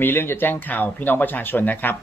มีเรื่องจะแจ้งข่าวพี่น้องประชาชนนะครับ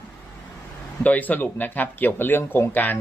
โดยสรุปนะครับเกี่ยวกับเรื่องโครงการ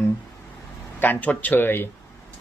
การชดเชย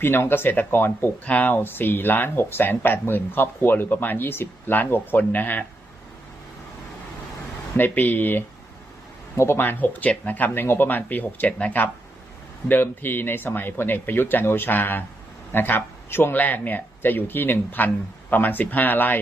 พี่น้องเกษตรกรปลูกข้าว4ล้าน6แสน8หมื่นครอบครัวหรือประมาณ 20 ล้านกว่าคนนะฮะ ในปีงบประมาณ 67 นะครับ ในงบประมาณปี 67 นะครับ เดิมทีในสมัยพลเอกประยุทธ์จันโอชานะครับ ช่วงแรกเนี่ยจะอยู่ที่ 1,000 ประมาณ 15 ไร่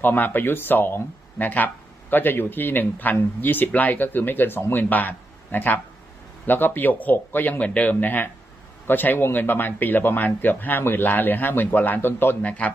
พอมาประยุทธ์2นะครับ ก็จะอยู่ที่ 1,020 ไร่ก็คือไม่เกิน 20,000 บาทนะครับ แล้วก็ปี 66 ก็ยังเหมือนเดิมนะฮะ ก็ใช้วงเงินประมาณปีละประมาณเกือบ 50,000 ล้านหรือ 50,000 กว่าล้านต้นๆนะครับ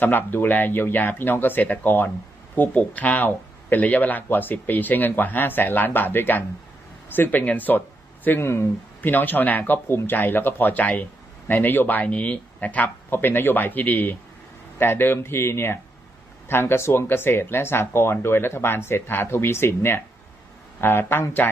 สำหรับดูแลเยียวยาพี่น้องเกษตรกร ผู้ปลูกข้าว เป็นระยะเวลากว่า 10 ปีใช้เงินกว่า 5 0 0แสนล้านบาทด้วยกัน ซึ่งเป็นเงินสด ซึ่งพี่น้องชาวนาก็ภูมิใจแล้วก็พอใจในนโยบายนี้นะครับ เพราะเป็นนโยบายที่ดี แต่เดิมทีเนี่ย ทางกระทรวงเกษตรและสหกรณ์โดยรัฐบาลเศรษฐาทวีสินเนี่ยตั้งใจ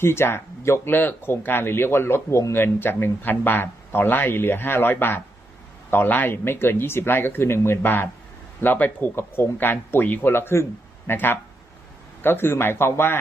ที่จะยกเลิกโครงการหรือเรียกว่าลดวงเงินจาก 1,000 บาท ต่อไร่เหลือ 500 บาท ต่อไร่ไม่เกิน 20 ไร่ก็คือ 10,000 บาทแล้วไปผูกกับโครงการปุ๋ยคนละครึ่งนะครับ ก็คือหมายความว่า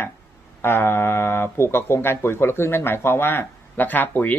ผูกกับโครงการปุ๋ยคนละครึ่งนั่นหมายความว่า ราคาปุ๋ย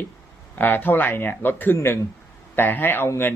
เท่าไหร่เนี่ยลดครึ่งหนึ่งแต่ให้เอาเงิน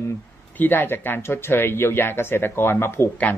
ที่ได้จากการชดเชยเยียวยาเกษตรกรมาผูกกัน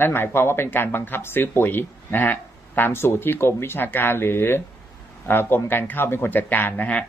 นั่นหมายความว่าเป็นการบังคับซื้อปุ๋ยนะฮะตามสูตรที่กรมวิชาการหรืออกรมการข้าวเป็นคนจัดการนะฮะ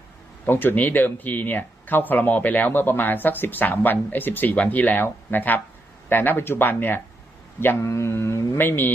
ตรงจุดนี้เดิมทีเนี่ยเข้าคลมอไปแล้วเมื่อประมาณสัก 13 วันไอ้14 วันที่แล้วนะครับ แต่ณปัจจุบันเนี่ยยังไม่มี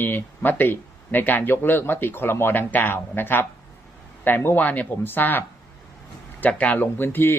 มติในการยกเลิกมติคลมอดังกล่าวนะครับ แต่เมื่อวานเนี่ยผมทราบจากการลงพื้นที่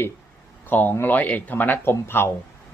ของร้อยเอกธรรมนัฐพมเผ่า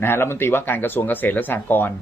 นะฮะรัฐมนตรีว่าการกระทรวงเกษตรและสหกรณ์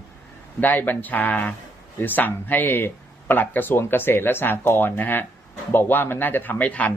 ได้บัญชาหรือสั่งให้ปลัดกระทรวงเกษตรและสหกรณ์นะฮะบอกว่ามันน่าจะทำไม่ทัน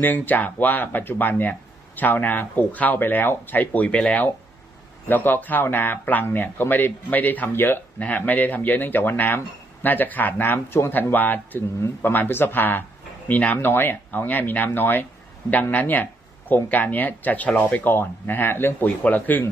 เนื่องจากว่าปัจจุบันเนี่ยชาวนาปลูกข้าวไปแล้ว ใช้ปุ๋ยไปแล้ว แล้วก็ข้าวนาปลังเนี่ยก็ไม่ได้ไม่ได้ทำเยอะนะฮะไม่ได้ทำเยอะเนื่องจากว่าน้ำน่าจะขาดน้ำช่วงธันวาถึงประมาณพฤษภา มีน้ำน้อยอะเอาง่ายมีน้ำน้อย ดังนั้นเนี่ยโครงการนี้จะชะลอไปก่อนนะฮะเรื่องปุ๋ยคนละครึ่ง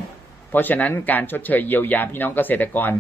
เพราะฉะนั้นการชดเชยเยียวยาพี่น้องเกษตรกร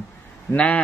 น่า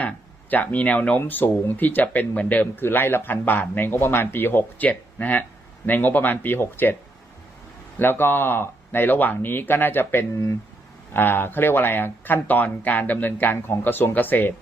จะมีแนวโน้มสูงที่จะเป็นเหมือนเดิมคือไล่ละพันบาท ในงบประมาณปี 67 นะฮะ ในงบประมาณปี 67 แล้วก็ในระหว่างนี้ก็น่าจะเป็นอ่าเขาเรียกว่าอะไรอะขั้นตอนการดำเนินการของกระทรวงเกษตร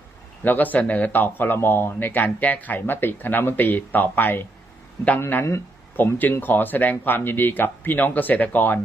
แล้วก็เสนอต่อคอรมอในการแก้ไขมติคณะมนตรีต่อไป ดังนั้นผมจึงขอแสดงความยินดีกับพี่น้องเกษตรกร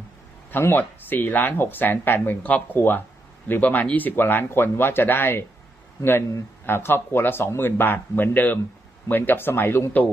ทั้งหมด4ล้าน6แสน8หมื่นครอบครัว หรือประมาณ 20 กว่าล้านคนว่าจะได้เงินครอบครัวละ 20,000 บาทเหมือนเดิม เหมือนกับสมัยลุงตู่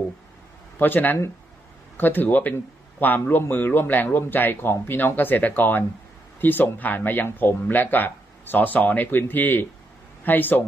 เพราะฉะนั้นก็ถือว่าเป็นความร่วมมือร่วมแรงร่วมใจของพี่น้องเกษตรกรที่ส่งผ่านมายังผม และกับสสในพื้นที่ให้ส่ง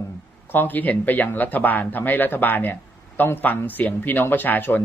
ข้อคิดเห็นไปยังรัฐบาลทำให้รัฐบาลเนี่ยต้องฟังเสียงพี่น้องประชาชน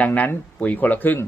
ดังนั้นปุ๋ยคนละครึ่ง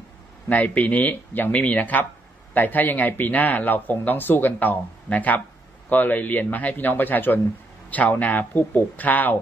ในปีนี้ยังไม่มีนะครับ แต่ถ้ายังไงปีหน้าเราคงต้องสู้กันต่อนะครับ ก็เลยเรียนมาให้พี่น้องประชาชนชาวนาผู้ปลูกข้าว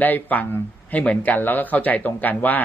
ได้ฟังให้เหมือนกัน แล้วก็เข้าใจตรงกันว่า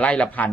ไร่ละพัน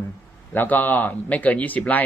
แล้วก็ไม่เกิน 20 ไร่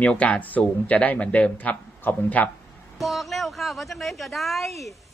มีโอกาสสูงจะได้เหมือนเดิมครับ ขอบคุณครับบอกแล้วค่ะว่าจังไดก็ได้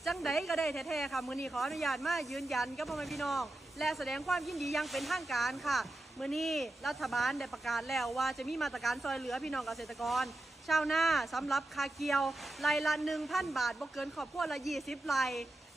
จังไดก็ได้แท้ๆค่ะมือนี้ขออนุญาตมายืนยันกับพ่อแม่พี่น้อง และแสดงความยินดียังเป็นทางการค่ะมือนี้รัฐบาลได้ประกาศแล้วว่าจะมีมาตรการซอยเหลือพี่น้องเกษตรกร ชาวนาสำหรับคาเกียวไรละ 1,000 บาทบ่เกินขอบพวกละ 20ไร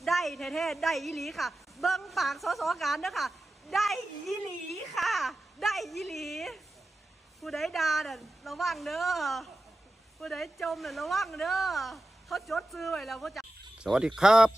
ได้แท้ๆได้อีหลีค่ะ เบิ้งปากสสการเด้อค่ะได้อีหลีค่ะ ได้อีหลี ผู้ใดด่าน่ะระวังเด้อผู้ใดจมเน่ะระวังเด้อเขาจดซื้อไว้แล้วว่าจะสวัสดีครับ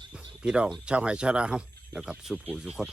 พี่น้องชาวไห่ชาวนาเฮานะครับ สุผูสุคน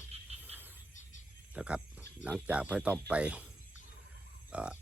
นะครับ หลังจากไปต่อไป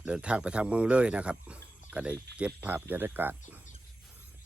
เดินทางไปทางเมืองเลยนะครับ ก็ได้เก็บภาพบรรยากาศ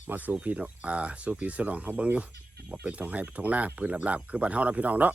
มาสู่พี่น้องอ่าสู่พี่สนองเขาเบิ่งอยู่บ่เป็นทองให้ทองหน้าพื้นลาบๆคือบ้านเฮาเนาพี่น้องเนาะ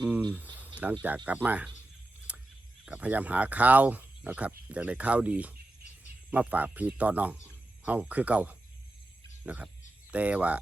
อืมหลังจากกลับมาก็พยายามหาข่าวนะครับ อยากได้ข่าวดี มาฝากพี่ตอนน้องเฮาคือเก่านะครับ แต่ว่า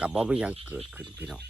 กับบ่มียังเกิดขึ้นพี่น้อง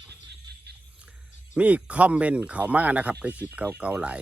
มีคอมเมนต์เขามานะครับในคลิปเก่าๆหลาย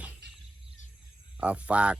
ฝาก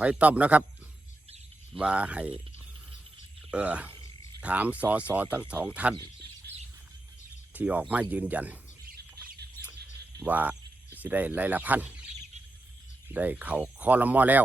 พอยต้อมนะครับ ว่าให้เออถามสอสอทั้งสองท่าน ที่ออกมายืนยัน ว่าสิได้ไรละพันได้เขาคอละมอแล้ว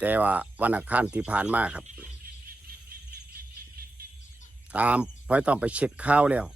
แต่ว่าวันอังคารที่ผ่านมาครับ ตามพอยต้องไปเช็คข้าวแล้ว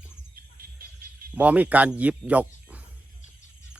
บอมีการยิบยก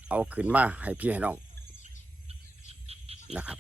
เอาขึ้นมาให้พี่ให้น้อง นะครับ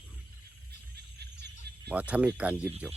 บอถ้ามีการยิบยก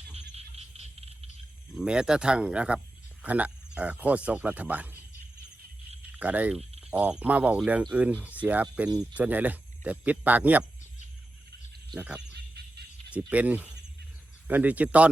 แม้แต่ทั้งนะครับคณะเอ่อโฆษกรัฐบาล ก็ได้ออกมาเว้าเรื่องอื่นเสียเป็นส่วนใหญ่เลย แต่ปิดปากเงียบนะครับสิเป็นเงินดิจิตอล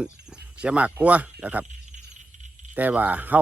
เสียมากกว่านะครับ แต่ว่าเฮา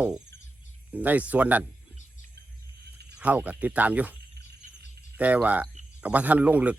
ในส่วนนั้นเฮากับติดตามอยู่ แต่ว่ากับท่านลงลึก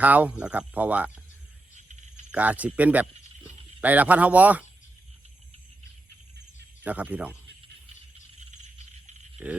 ข่าวนะครับ เพราะว่ากาสิเป็นแบบไรละพันเฮาบอนะครับพี่น้อง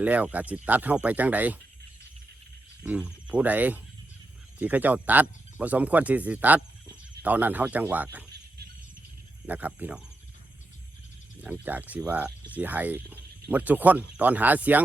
แล้วกาสิตัดเฮาไปจังใดผู้ใดที่เขาเจ้าตัดผสมควรที่สิตัด ตอนนั้นเฮาจังหวากันนะครับ พี่น้อง หลังจากสิว่าสิให้หมดทุกคนตอนหาเสียง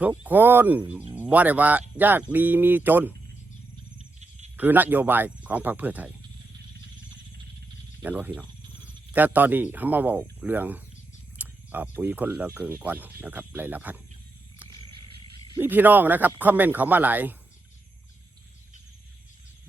ทุกคนบ่ได้ว่ายากดีมีจน คือนโยบายของพรรคเพื่อไทยยันว่าพี่น้องแต่ตอนนี้เขามาบอกเรื่องอปุ๋ยคนละเกิงก่อนนะครับไรละพันมีพี่น้องนะครับคอมเมนต์เขามาหลาย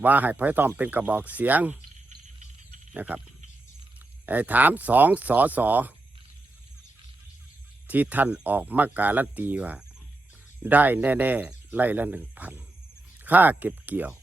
ว่าให้พ่อยตอมเป็นกระบอกเสียงนะครับไอ้ถามสองสอสอที่ท่านออกมาการันตีว่า ได้แน่ ๆ ไล่ละหนึ่งพันค่าเก็บเกี่ยว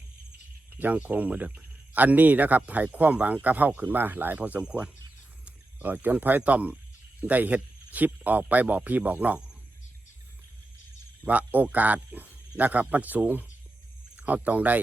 ยังคงเหมือนเดิมอันนี้นะครับให้ความหวังกระเพราขึ้นมาหลายพอสมควรเออจนพอยต้อมได้เห็ดคลิปออกไปบอกพี่บอกน้องว่าโอกาสนะครับมันสูงเขาต้องได้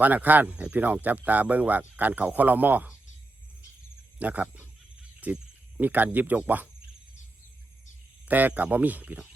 วันอังคารให้พี่น้องจับตาเบิ่งว่าการเขาคอรมอนะครับสิมีการยิบยกบ่แต่กับบ่มีพี่น้อง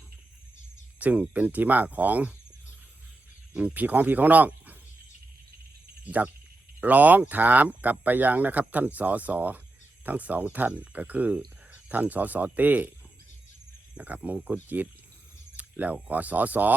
ซึ่งเป็นที่มาของพี่ของพี่ของน้อง อยากร้องถามกลับไปยังนะครับ ท่านสอสอทั้งสองท่านก็คือท่านสอสอเต้นะครับมงคลจิต แล้วก็สอสอ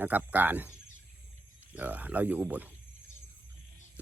นะครับการเออเราอยู่อุบล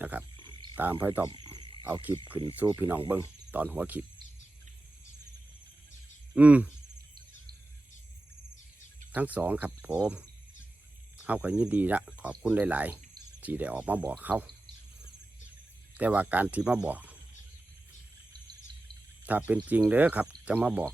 นะครับ ตามพ่อยตอบเอาคลิปขึ้นสู้พี่น้องเบิ้งตอนหัวคลิป อืม ทั้งสองครับผมเข้าก็ยินดีนะขอบคุณหลาย ๆ ที่ได้ออกมาบอกเขา แต่ว่าการที่มาบอก ถ้าเป็นจริงเด้อครับ จะมาบอก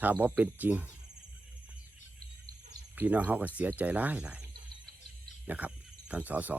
ถ้าบอกเป็นจริง พี่น้องเขาก็เสียใจร้ายหลายนะครับท่านสส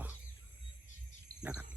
นะครับ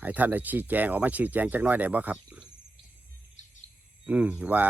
ให้ท่านได้ชี้แจงออกมาชี้แจงจักน้อยได้บ่ครับ อืมว่า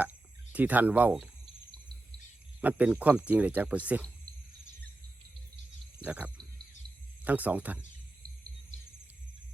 ที่ท่านเว้า มันเป็นความจริงหรือจากเปอร์เซ็นต์ นะครับ ทั้งสองท่าน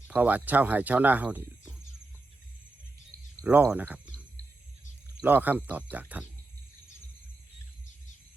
เพราะว่าชาวไห่ชาวนาเขานี่ล่อนะครับล่อคำตอบจากท่าน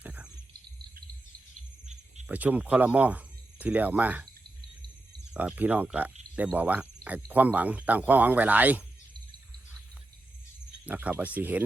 นะครับ ประชุมคอรมอที่แล้วมาพี่น้องก็ได้บอกว่าให้ความหวังตั้งความหวังไว้หลายนะครับว่าสิเห็น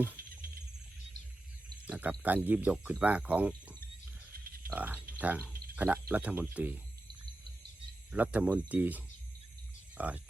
นะครับการยิบยกขึ้นมาของอทาง คณะรัฐมนตรี รัฐมนตรี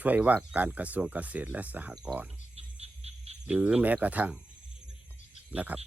ช่วยว่าการกระทรวงเกษตรและสหกรณ์หรือแม้กระทั่งนะครับ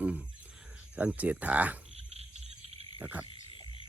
อืมสันเสถานะครับ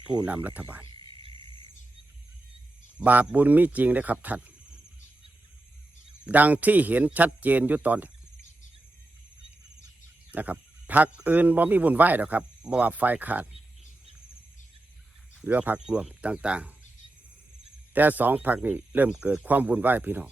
ผู้นำรัฐบาล บาปบุญมีจริงนะครับท่านดังที่เห็นชัดเจนอยู่ตอนนี้นะครับพักอื่นบ่มีบุญไหวหรอกครับบ่ว่าไฟขาด เรือพักรวมต่างๆ แต่สองพักนี้เริ่มเกิดความวุ่นวายพี่น้อง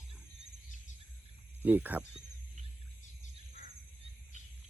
นี่ครับ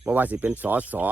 บ่ว่าสิเป็นสอสอ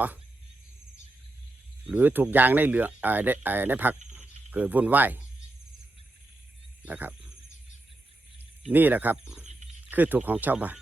หรือถูกยางในเรือเอ่อในเอ่อในพักเกิดวุ่นวายนะครับ นี่แหละครับ คือถูกของชาวบ้าน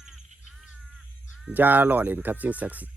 ยาล่อเล่นครับสิ่งศักดิ์สิทธิ์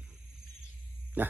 นะ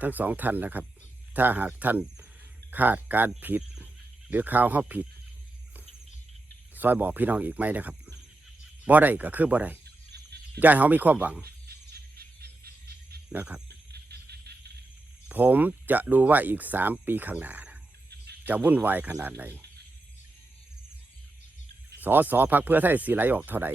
ทั้งสองท่านนะครับ ถ้าหากท่าน คาดการผิด หรือข่าวเขาผิด ซอยบอกพี่น้องอีกไหมนะครับบ่ได้ก็คือบ่ได้ยายเขามีความหวังนะครับ ผมจะดูว่าอีกสามปีข้างหน้า จะวุ่นวายขนาดไหนสอสอพักเพื่อไทยสีไหลออกเท่าไหร่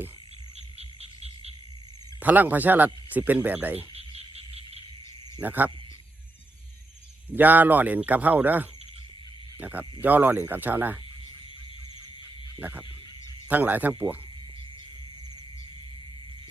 พลังประชารัฐสิเป็นแบบไหนนะครับ ยาล่อเหล่นกับเฮาเด้อ นะครับย่าล่อเล่นกับชาวนานะครับ ทั้งหลายทั้งปวง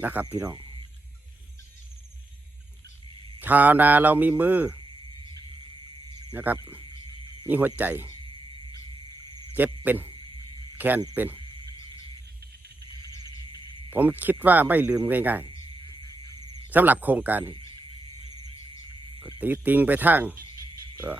นะครับ พี่น้อง ชาวนาเรามีมือนะครับมีหัวใจ เจ็บเป็น แค้นเป็น ผมคิดว่าไม่ลืมง่ายๆสำหรับโครงการนี้ก็ตีติงไปทางเออ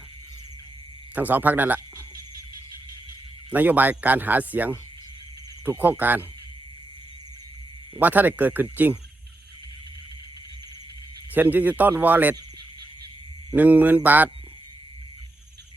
ทั้งสองพักนั่นแหละนโยบายการหาเสียงทุกโครงการ ว่าถ้าได้เกิดขึ้นจริง เช่นดิจิตอลวอลเล็ตหนึ่งหมื่นบาท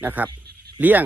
นะครับ เลี่ยง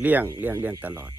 เลี่ยงเลี่ยงเลี่ยงตลอด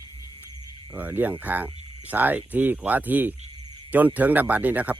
เออเลี่ยงข้างซ้ายทีขวาทีจนถึงดับบัตรนี้นะครับ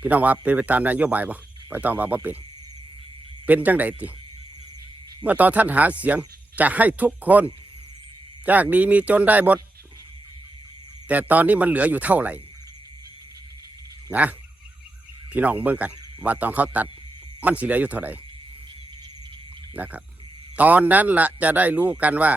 พี่น้องว่าเป็นไปตามนโยบายบ่ไปต้องว่าบ่เป็น เป็นจังไดติ เมื่อตอนท่านหาเสียงจะให้ทุกคนจากดีมีจนได้หมด แต่ตอนนี้มันเหลืออยู่เท่าไหร่ นะ พี่น้องเบิ่งกัน ว่าตอนเขาตัดมันสิเหลืออยู่เท่าไหร่นะครับ ตอนนั้นละจะได้รู้กันว่า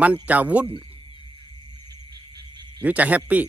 มันจะวุ่นหรือจะแฮปปี้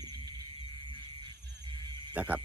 นะครับ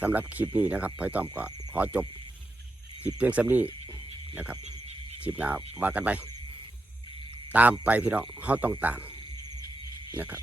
สำหรับคลิปนี้นะครับพอยต้อมก็ขอจบคลิปเพียงสำนี้ นะครับคลิปหน้าว่ากันไป ตามไปพี่น้องเขาต้องตามนะครับ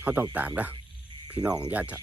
เขาต้องตามนะพี่น้องอย่าจะ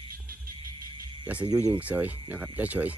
อย่าสยุยิงเฉยนะครับอย่าเฉย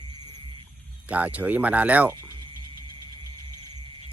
จ่าเฉยมานานแล้ว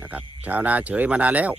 นะครับชาวนาเฉยมานานแล้ว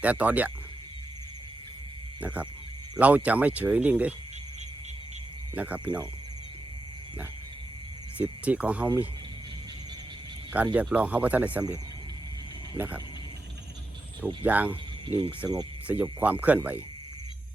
แต่ตอนเนี้ยนะครับ เราจะไม่เฉยนิ่งเด้นะครับพี่น้องนะสิทธิของเขามี การเรียกร้องเขาประท่านได้สำเร็จนะครับ ถูกยางนิ่งสงบสยบความเคลื่อนไหว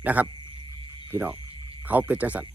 นะครับ พี่น้องเขาเป็นจังสัน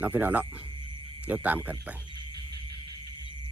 น้องพี่น้องเนาะเดี๋ยวตามกันไป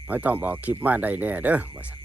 ไม่ต้องบอกคลิปมาได้แน่เด้อว่าสัน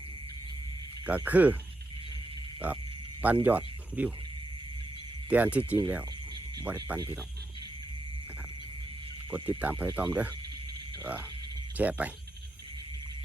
ก็คือปันยอดวิวเตียนที่จริงแล้วบริปันพี่น้องนะครับกดติดตามไปตอมเด้อเออแชร์ไป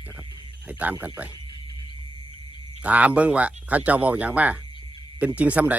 นะครับ ให้ตามกันไป ตามเบิ้งว่าเขาเจ้าบอกอย่างมาเป็นจริงสำไหน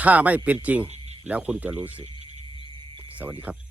ถ้าไม่เป็นจริงแล้วคุณจะรู้สึก สวัสดีครับ